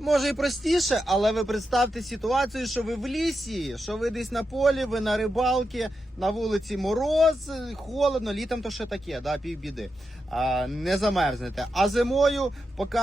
Може і простіше, але ви представте ситуацію, що ви в лісі, що ви десь на полі, ви на рибалці, на вулиці мороз, холодно, літом то ще таке, да, півбіди. А, не замерзнете. А зимою, поки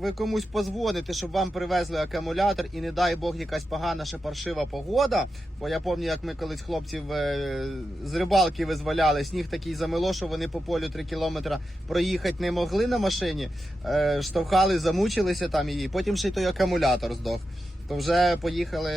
ви комусь позвоните, щоб вам привезли акумулятор, і не дай Бог якась погана ще паршива погода. Бо я пам'ятаю, як ми колись хлопців е, з рибалки визволяли, сніг такий замило, що вони по полю 3 кілометри проїхати не могли на машині, е, штовхали, замучилися там і потім ще й той акумулятор здох. То вже поїхали.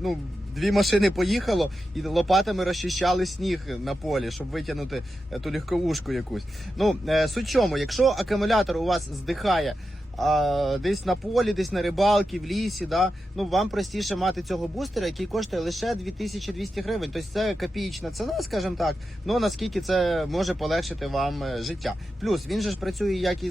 Ну, дві машини поїхало і лопатами розчищали сніг на полі, щоб витягнути е, ту легковушку якусь. Ну, е, суть чому, якщо акумулятор у вас здихає. А, десь на полі, десь на рибалці, в лісі, да, ну вам простіше мати цього бустера, який коштує лише 2200 гривень. Тобто це копієчна ціна, скажімо так. Ну наскільки це може полегшити вам е, життя. Плюс він же ж працює як і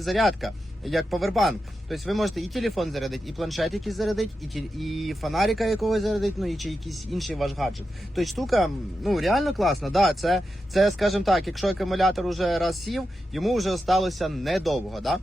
зарядка, як павербанк. Тобто ви можете і телефон зарядити, і планшет якийсь зарядити, і, і фонарика якогось зарядити, ну і чи якийсь інший ваш гаджет. Тобто штука ну реально класна. Да, це, це, скажімо так, якщо акумулятор уже раз сів, йому вже осталося недовго. Да?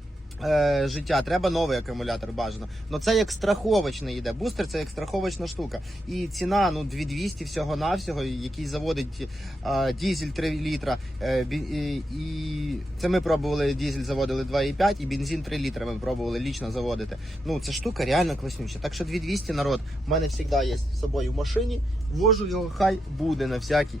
Е, життя, треба новий акумулятор бажано. Ну це як страховочний йде. Бустер це як страховочна штука. І ціна ну 2200 всього навсього який заводить е, дізель 3 літра. Е, і, це ми пробували дізель, заводили 2,5 і бензин 3 літра. Ми пробували лічно заводити. Ну ця штука реально класнюча. Так що 2200 народ. У мене завжди є з собою в машині. Вожу його, хай буде на всякий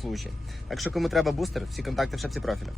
случай. Так що кому треба бустер, всі контакти в шапці профіля.